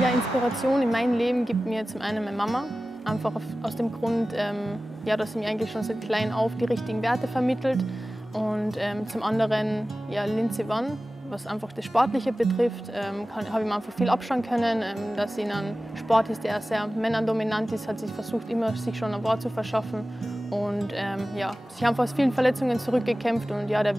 Ja, Inspiration in meinem Leben gibt mir zum einen meine Mama, einfach aus dem Grund, ähm, ja, dass sie mir eigentlich schon seit klein auf die richtigen Werte vermittelt und ähm, zum anderen ja, Lindsay Wann, was einfach das Sportliche betrifft, ähm, habe ich mir einfach viel abschauen können, ähm, dass sie in einem Sport ist, der sehr männerdominant ist, hat sie versucht immer sich schon ein Wort zu verschaffen und ähm, ja, sich einfach aus vielen Verletzungen zurückgekämpft und ja, der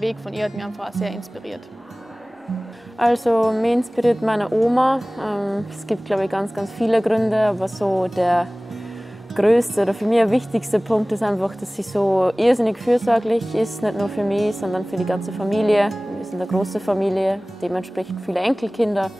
Weg von ihr hat mich einfach sehr inspiriert. Also mich inspiriert meine Oma. Ähm, es gibt glaube ich ganz, ganz viele Gründe, aber so der größte oder für mich wichtigste Punkt ist einfach, dass sie so irrsinnig fürsorglich ist, nicht nur für mich, sondern für die ganze Familie. Wir sind eine große Familie, dementsprechend viele Enkelkinder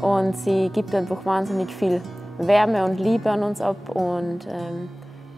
und sie gibt einfach wahnsinnig viel Wärme und Liebe an uns ab und ähm,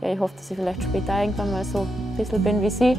ja, ich hoffe, dass ich vielleicht später irgendwann mal so ein bisschen bin wie sie.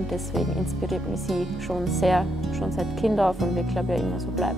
Und deswegen inspiriert mich sie schon sehr, schon seit Kind auf und wird, glaube ich, immer so bleiben.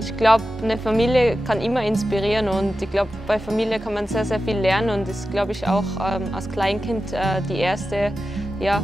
Ich glaube, eine Familie kann immer inspirieren und ich glaube, bei Familie kann man sehr, sehr viel lernen und ist, glaube ich, auch ähm, als Kleinkind äh, die erste ja,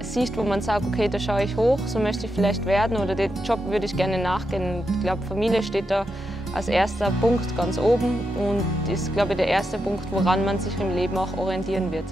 Sicht, wo man sagt, okay, da schaue ich hoch, so möchte ich vielleicht werden oder den Job würde ich gerne nachgehen. Ich glaube, Familie steht da als erster Punkt ganz oben und ist, glaube ich, der erste Punkt, woran man sich im Leben auch orientieren wird.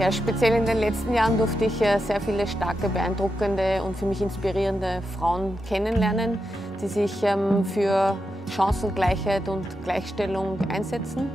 Ja, speziell in den letzten Jahren durfte ich äh, sehr viele starke, beeindruckende und für mich inspirierende Frauen kennenlernen, die sich ähm, für Chancengleichheit und Gleichstellung einsetzen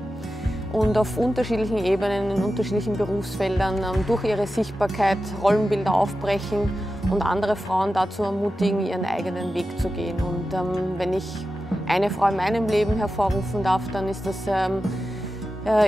und auf unterschiedlichen Ebenen, in unterschiedlichen Berufsfeldern ähm, durch ihre Sichtbarkeit Rollenbilder aufbrechen und andere Frauen dazu ermutigen, ihren eigenen Weg zu gehen. Und ähm, wenn ich eine Frau in meinem Leben hervorrufen darf, dann ist das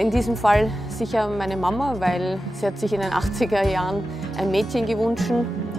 in diesem Fall sicher meine Mama, weil sie hat sich in den 80er Jahren ein Mädchen gewünscht.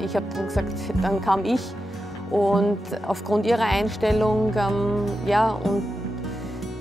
Ich habe dann gesagt, dann kam ich. Und aufgrund ihrer Einstellung ähm, ja, und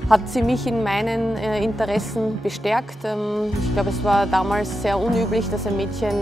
hat sie mich in meinen äh, Interessen bestärkt. Ähm, ich glaube, es war damals sehr unüblich, dass ein Mädchen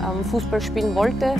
ähm, Fußball spielen wollte.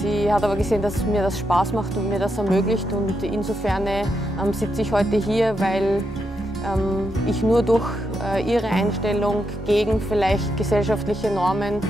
Sie hat aber gesehen, dass mir das Spaß macht und mir das ermöglicht. Und insofern ähm, sitze ich heute hier, weil ich nur durch äh, ihre Einstellung gegen vielleicht gesellschaftliche Normen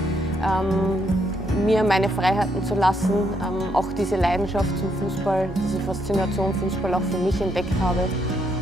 ähm, mir meine Freiheiten zu lassen, ähm, auch diese Leidenschaft zum Fußball, diese Faszination Fußball auch für mich entdeckt habe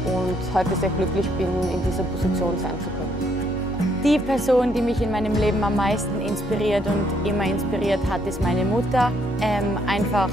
und heute sehr glücklich bin, in dieser Position sein zu können. Die Person, die mich in meinem Leben am meisten inspiriert und immer inspiriert hat, ist meine Mutter. Ähm, einfach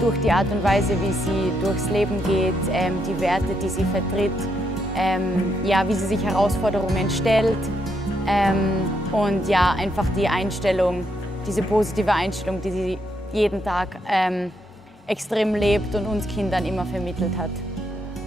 durch die Art und Weise, wie sie durchs Leben geht, ähm, die Werte, die sie vertritt ähm, ja, wie sie sich Herausforderungen stellt ähm, und ja, einfach die Einstellung, diese positive Einstellung, die sie jeden Tag ähm, extrem lebt und uns Kindern immer vermittelt hat.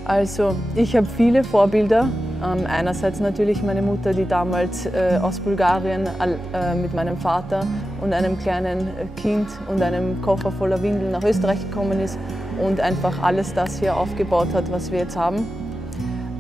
Also ich habe viele Vorbilder. Ähm, einerseits natürlich meine Mutter, die damals äh, aus Bulgarien äh, mit meinem Vater und einem kleinen Kind und einem Koffer voller Windeln nach Österreich gekommen ist und einfach alles das hier aufgebaut hat, was wir jetzt haben.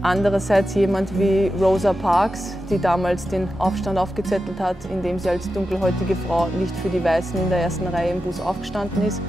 Andererseits jemand wie Rosa Parks, die damals den Aufstand aufgezettelt hat, indem sie als dunkelhäutige Frau nicht für die Weißen in der ersten Reihe im Bus aufgestanden ist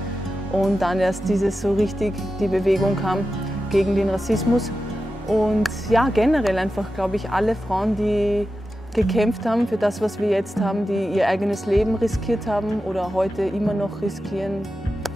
und dann erst dieses so richtig die Bewegung kam gegen den Rassismus. Und ja, generell einfach, glaube ich, alle Frauen, die gekämpft haben für das, was wir jetzt haben, die ihr eigenes Leben riskiert haben oder heute immer noch riskieren,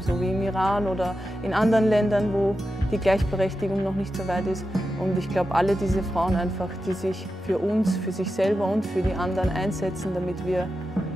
so wie im Iran oder in anderen Ländern, wo die Gleichberechtigung noch nicht so weit ist. Und ich glaube, alle diese Frauen einfach, die sich für uns, für sich selber und für die anderen einsetzen, damit wir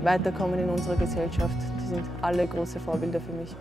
weiterkommen in unserer Gesellschaft, die sind alle große Vorbilder für mich.